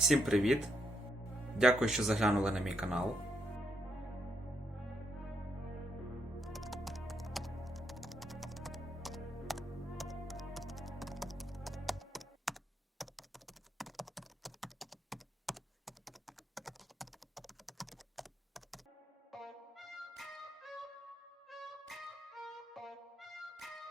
Всім привіт! Дякую, що заглянули на мій канал.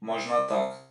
Можна так.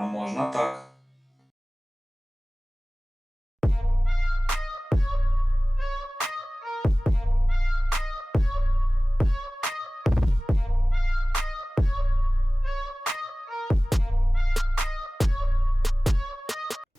А можна так.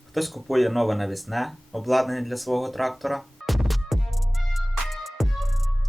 Хтось купує нове навісне обладнання для свого трактора.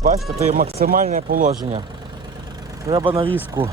Бачите, це є максимальне положення. Треба навіску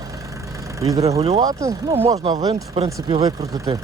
відрегулювати. Ну, можна винт, в принципі, викрутити.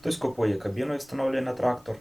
Хтось купує кабіну і встановлює на трактор.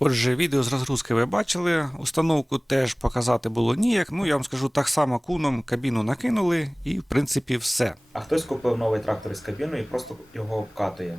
Отже, відео з розгрузки ви бачили. Установку теж показати було ніяк. Ну, я вам скажу так само куном кабіну накинули, і в принципі все. А хтось купив новий трактор із кабіною і просто його обкатує.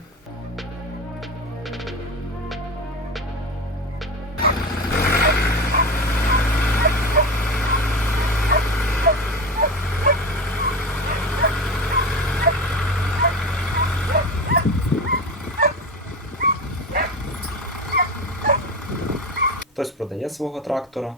Хтось продає свого трактора.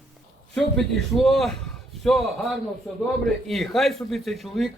Все підійшло, все гарно, все добре. І хай собі цей чоловік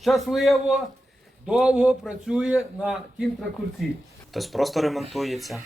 щасливо, довго працює на тім тракторці. Хтось просто ремонтується.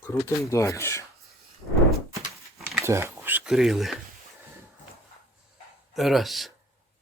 Крутим далі. Так, ускрили. Раз,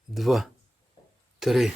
два, три.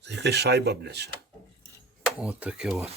Це якась шайба, блядь. От таке от.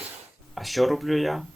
А що роблю я?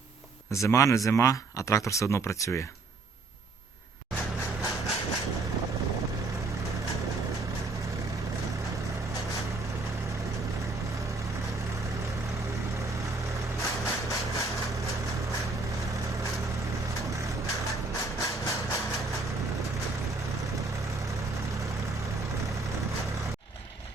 Зима, не зима, а трактор все одно працює.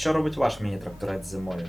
Що робить ваш міні-тракторець зимою?